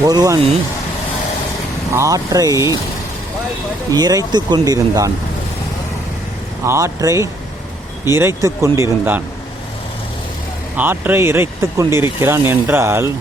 ஒருவன் ஆற்றை இறைத்து கொண்டிருந்தான். ஆற்றை இறைத்து கொண்டிருந்தான். ஆற்றை இறைத்து கொண்டிருக்கிறான் என்றால்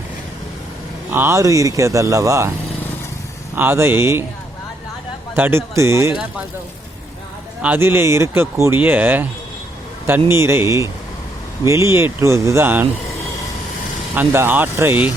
ஆறு இருக்கிறதல்லவா? அதை தடுத்து அதிலே இருக்கக்கூடிய தண்ணீரை வெளியேற்றுவதுதான் அந்த ஆற்றை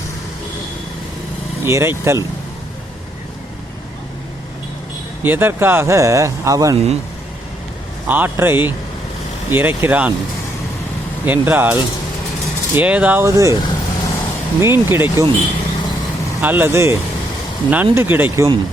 இறைத்தல். எதற்காக அவன் ஆற்றை இறைக்கிறான் என்றால் ஏதாவது மீன் கிடைக்கும் அல்லது நண்டு கிடைக்கும்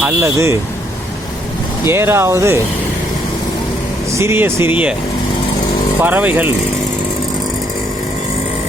அல்லது ஏதாவது சிறிய சிறிய பறவைகள்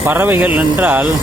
பறவைகள் என்றால்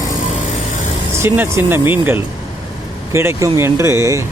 சின்ன சின்ன மீன்கள் கிடைக்கும் என்று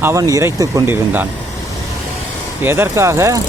அவன் இறைத்து கொண்டிருந்தான். எதற்காக?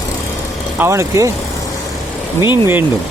அவனுக்கு மீன் வேண்டும்.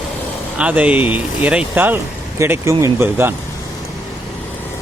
அதை இறைத்தால் கிடைக்கும் என்பதுதான்.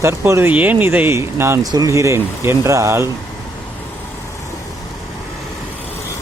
தற்பொழுது ஏன் இதை நான் சொல்கிறேன் என்றால்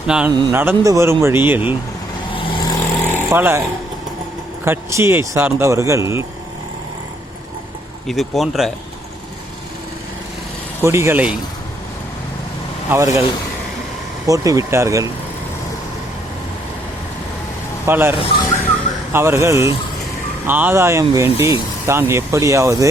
நான் நடந்து வரும் வழியில் பல கட்சியை சார்ந்தவர்கள் இது போன்ற கொடிகளை அவர்கள் போட்டுவிட்டார்கள். பலர் அவர்கள் ஆதாயம் வேண்டி தான் எப்படியாவது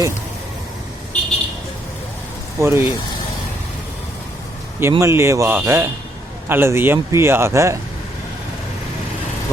ஒரு எம்எல்ஏவாக அல்லது எம்பியாக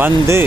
வந்து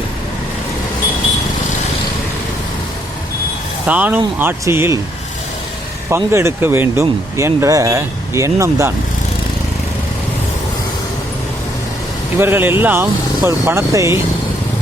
தானும் ஆட்சியில் பங்கெடுக்க வேண்டும் என்ற எண்ணம்தான். இவர்கள் எல்லாம் ஒரு பணத்தை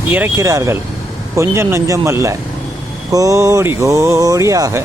இறக்கிறார்கள். கொஞ்சம் நஞ்சம் அல்ல. கோடி கோடியாக.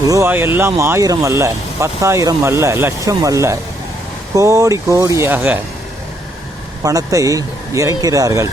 ரூபாய் எல்லாம் ஆயிரம் அல்ல பத்தாயிரம் அல்ல லட்சம் அல்ல கோடி கோடியாக பணத்தை இறக்கிறார்கள்.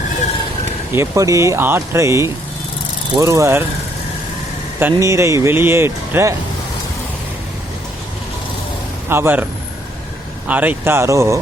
எப்படி ஆற்றை ஒருவர் தண்ணீரை வெளியேற்ற அவர் அரைத்தாரோ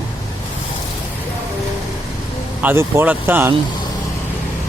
அதுபோலத்தான்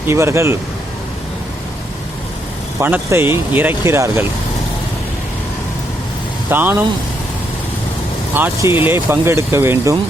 இவர்கள் பணத்தை இறைக்கிறார்கள். தானும் ஆட்சியிலே பங்கெடுக்க வேண்டும்.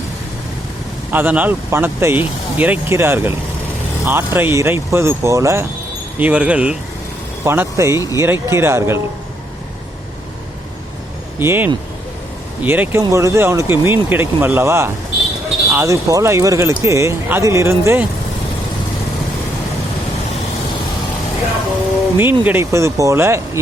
அதனால் பணத்தை இறைக்கிறார்கள். ஆற்றை இறைப்பது போல இவர்கள் பணத்தை இறைக்கிறார்கள். ஏன்? இறைக்கும் பொழுது அவனுக்கு மீன் கிடைக்கும் அல்லவா? அதுபோல இவர்களுக்கு அதிலிருந்து மீன் கிடைப்பது போல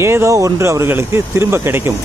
ஏதோ ஒன்று அவர்களுக்கு திரும்ப கிடைக்கும்.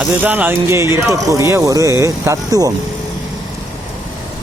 அதுதான் அங்கே இருக்கக்கூடிய ஒரு தத்துவம்.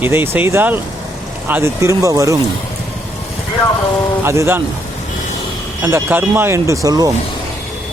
இதை செய்தால் அது திரும்ப வரும். அதுதான் அந்த கர்மா என்று சொல்வோம்.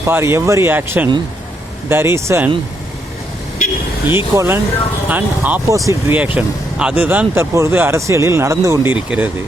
For every action there is an equal and opposite reaction அதுதான் தற்பொழுது அரசியலில் நடந்து கொண்டிருக்கிறது.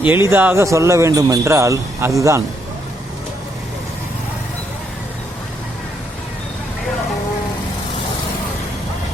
எளிதாக சொல்ல வேண்டுமென்றால் அதுதான்.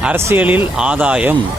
அரசியலில் ஆதாயம்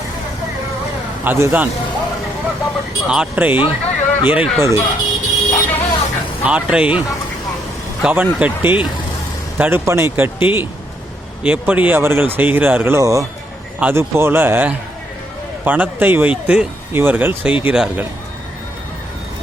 அதுதான். ஆற்றை இறைப்பது. ஆற்றை கவன் கட்டி தடுப்பணை கட்டி எப்படி அவர்கள் செய்கிறார்களோ அதுபோல பணத்தை வைத்து இவர்கள் செய்கிறார்கள்.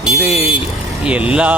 இது எல்லா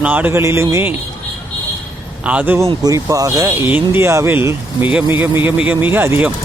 நாடுகளிலுமே அதுவும் குறிப்பாக இந்தியாவில் மிக மிக மிக மிக மிக அதிகம்.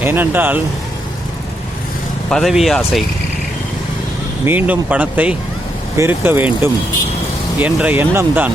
ஏனென்றால் பதவி ஆசை. மீண்டும் பணத்தை பெருக்க வேண்டும் என்ற எண்ணம்தான்.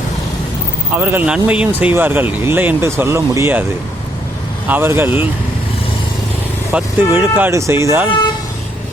அவர்கள் நன்மையும் செய்வார்கள் இல்லை என்று சொல்ல முடியாது. அவர்கள் பத்து விழுக்காடு செய்தால்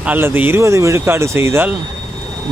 அல்லது இருபது விழுக்காடு செய்தால்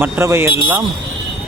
மற்றவையெல்லாம்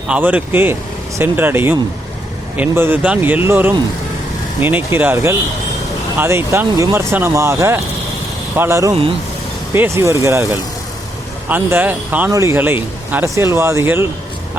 அவருக்கு சென்றடையும் என்பதுதான் எல்லோரும் நினைக்கிறார்கள். அதைத்தான் விமர்சனமாக பலரும் பேசி வருகிறார்கள். அந்த காணொளிகளை அரசியல்வாதிகள்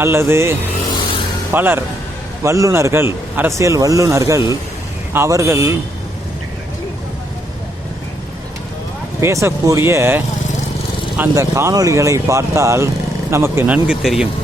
அல்லது பலர் வல்லுனர்கள் அரசியல் வல்லுனர்கள் அவர்கள் பேசக்கூடிய அந்த காணொளிகளை பார்த்தால் நமக்கு நன்கு தெரியும்.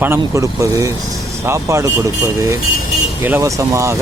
பணம் கொடுப்பது சாப்பாடு கொடுப்பது இலவசமாக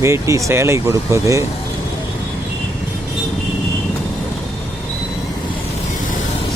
வேட்டி சேலை கொடுப்பது.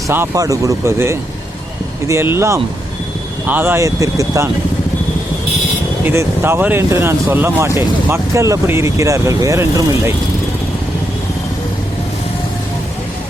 சாப்பாடு கொடுப்பது. இது எல்லாம் ஆதாயத்திற்குத்தான். இது தவறு என்று நான் சொல்ல மாட்டேன். மக்கள் அப்படி இருக்கிறார்கள் வேறென்றும் இல்லை.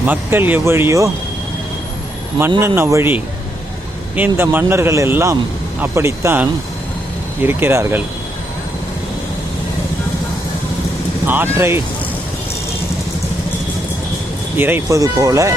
மக்கள் எவ்வழியோ மன்னன் அவ்வழி. இந்த மன்னர்கள் எல்லாம் அப்படித்தான் இருக்கிறார்கள். ஆற்றை இறைப்பது போல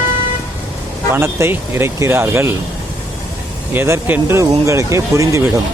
பணத்தை இறைக்கிறார்கள். எதற்கென்று உங்களுக்கே புரிந்துவிடும்.